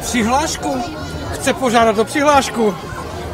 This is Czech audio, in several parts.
Přihlášku? Chce požádat o přihlášku?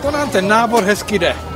To nám ten nábor hezky jde.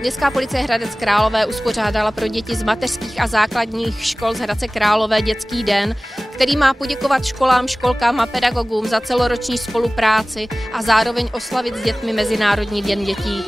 Městská policie Hradec Králové uspořádala pro děti z mateřských a základních škol z Hradce Králové dětský den, který má poděkovat školám, školkám a pedagogům za celoroční spolupráci a zároveň oslavit s dětmi Mezinárodní den dětí.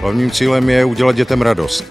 Hlavním cílem je udělat dětem radost.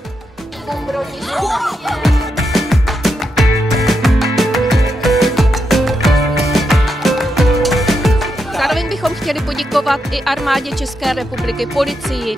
Chtěli poděkovat i armádě České republiky, policii,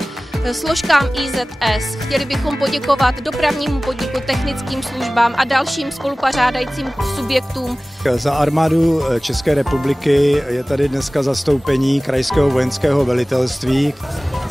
složkám IZS. Chtěli bychom poděkovat dopravnímu podniku, technickým službám a dalším spolupařádajícím subjektům. Za armádu České republiky je tady dneska zastoupení Krajského vojenského velitelství.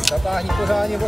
Zatáhni pořádně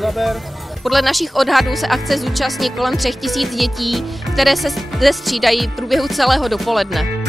zaber. Podle našich odhadů se akce zúčastní kolem třech tisíc dětí, které se zde střídají v průběhu celého dopoledne.